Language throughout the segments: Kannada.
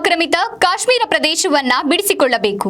ಆಕ್ರಮಿತ ಕಾಶ್ಮೀರ ಪ್ರದೇಶವನ್ನ ಬಿಡಿಸಿಕೊಳ್ಳಬೇಕು.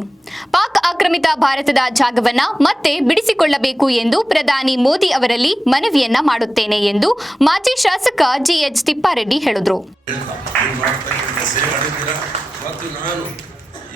ಪಾಕ್ ಆಕ್ರಮಿತ ಭಾರತದ ಜಾಗವನ್ನ ಮತ್ತೆ ಬಿಡಿಸಿಕೊಳ್ಳಬೇಕು ಎಂದು ಪ್ರಧಾನಿ ಮೋದಿ ಅವರಲ್ಲಿ ಮನವಿಯನ್ನ ಮಾಡುತ್ತೇನೆ ಎಂದು ಮಾಜಿ ಶಾಸಕ ಜಿಎಚ್ ತಿಪ್ಪಾರೆಡ್ಡಿ ಹೇಳಿದರು. ನಾನು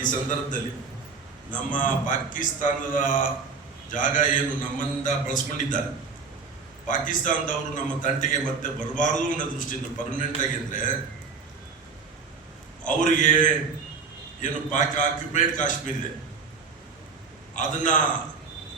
ಈ ಸಂದರ್ಭದಲ್ಲಿ ನಮ್ಮ ಪಾಕಿಸ್ತಾನದ ಜಾಗ ಏನು ನಮ್ಮಿಂದ ಬಳಸ್ಕೊಂಡಿದ್ದಾರೆ. ಪಾಕಿಸ್ತಾನದವರು ನಮ್ಮ ತಂಟೆಗೆ ಮತ್ತೆ ಬರಬಾರದು ಅನ್ನೋ ದೃಷ್ಟಿಯಿಂದ ಪರ್ಮನೆಂಟ್ ಆಗಿ ಅಂದರೆ ಅವರಿಗೆ ಏನು ಪಾಕ್ ಆಕ್ಯುಪೈಡ್ ಕಾಶ್ಮೀರ ಇದೆ. ಅದನ್ನ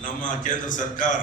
ನಮ್ಮ ಕೇಂದ್ರ ಸರ್ಕಾರ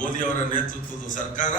ಮೋದಿಯವರ ನೇತೃತ್ವದ ಸರ್ಕಾರ,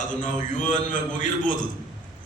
ಅದು ನಾವು ಯು ಎನ್ ಹೋಗಿರ್ಬೋದು.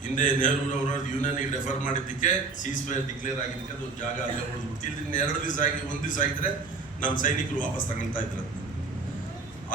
ಹಿಂದೆ ನೆಹರೂರವರು ಯುಎನ್ಗೆ ರೆಫರ್ ಮಾಡಿದ್ದಕ್ಕೆ ಸೀಸ್ ಫೈರ್ ಡಿಕ್ಲೇರ್ ಆಗಿದ್ದಕ್ಕೆ ಅದು ಜಾಗ ಅಲ್ಲೇ ಉಳಿದ್ಬಿಡ್ತು. ಇಲ್ಲಿ ಎರಡು ದಿವಸ ಆಗಿ, ಒಂದು ದಿವಸ ಆಗಿದ್ರೆ ನಮ್ಮ ಸೈನಿಕರು ವಾಪಸ್ ತಗೊಳ್ತಾ ಇದ್ರು.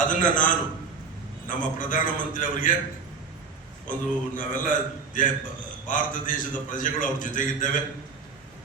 ಅದನ್ನ ನಾನು ನಮ್ಮ ಪ್ರಧಾನಮಂತ್ರಿ ಅವರಿಗೆ ಒಂದು ನಾವೆಲ್ಲ ಭಾರತ ದೇಶದ ಪ್ರಜೆಗಳು ಅವ್ರ ಜೊತೆಗಿದ್ದೇವೆ.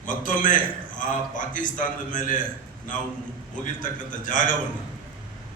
ಮತ್ತೊಮ್ಮೆ ಆ ಪಾಕಿಸ್ತಾನದ ಮೇಲೆ ನಾವು ಹೋಗಿರ್ತಕ್ಕಂಥ ಜಾಗವನ್ನು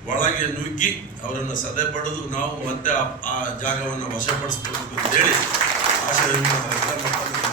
ಒಳಗೆ ನುಗ್ಗಿ ಅವರನ್ನು ಸದೆ ಪಡೆದು ನಾವು ಮತ್ತೆ ಆ- ಜಾಗವನ್ನು ಅಂತ ಅಂತೇಳಿ ಆಶಯವನ್ನು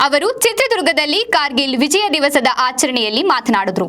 ಅವರು ಚಿತ್ರದುರ್ಗದಲ್ಲಿ ಕಾರ್ಗಿಲ್ ವಿಜಯ ದಿವಸದ ಆಚರಣೆಯಲ್ಲಿ ಮಾತನಾಡಿದರು.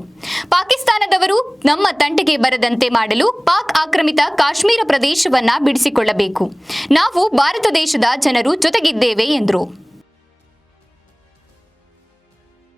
ಪಾಕಿಸ್ತಾನದವರು ನಮ್ಮ ತಂಟೆಗೆ ಬರದಂತೆ ಮಾಡಲು ಪಾಕ್ ಆಕ್ರಮಿತ ಕಾಶ್ಮೀರ ಪ್ರದೇಶವನ್ನ ಬಿಡಿಸಿಕೊಳ್ಳಬೇಕು. ನಾವು ಭಾರತ ದೇಶದ ಜನರು ಜೊತೆಗಿದ್ದೇವೆ ಎಂದರು.